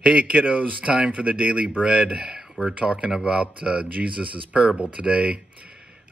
Hey kiddos, time for the daily bread. We're talking about uh, Jesus' parable today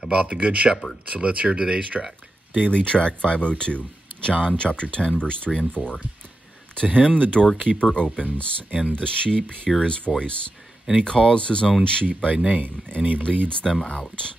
about the Good Shepherd. So let's hear today's tract. Daily Tract 502, John chapter 10, verse 3 and 4. To him the doorkeeper opens, and the sheep hear his voice, and he calls his own sheep by name, and he leads them out.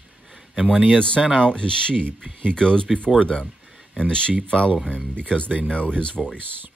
And when he has sent out his sheep, he goes before them, and the sheep follow him because they know his voice.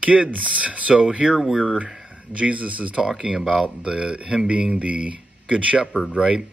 Kids, so here we're Jesus is talking about the him being the good shepherd, right?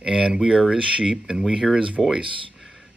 And we are his sheep and we hear his voice.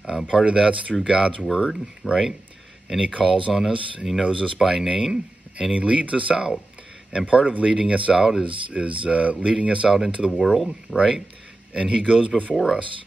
Um, part of that's through God's word, right? And he calls on us and he knows us by name and he leads us out. And part of leading us out is is uh, leading us out into the world, right? And he goes before us.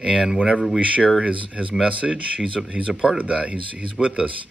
And whenever we share his his message, he's a, he's a part of that. He's he's with us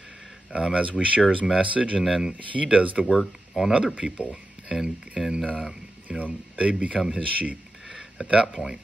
um, as we share his message, and then he does the work on other people, and and uh, you know they become his sheep at that point.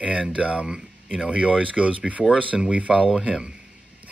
And um, you know he always goes before us, and we follow him,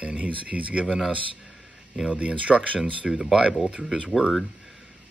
and he's he's given us you know the instructions through the Bible, through His Word,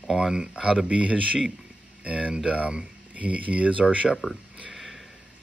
on how to be His sheep, and um, he he is our shepherd.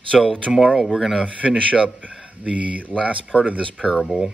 So tomorrow we're going to finish up the last part of this parable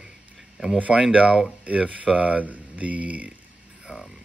and we'll find out if uh, the um,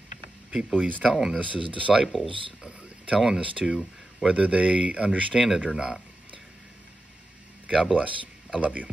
people he's telling this, his disciples, uh, telling this to, whether they understand it or not. God bless. I love you.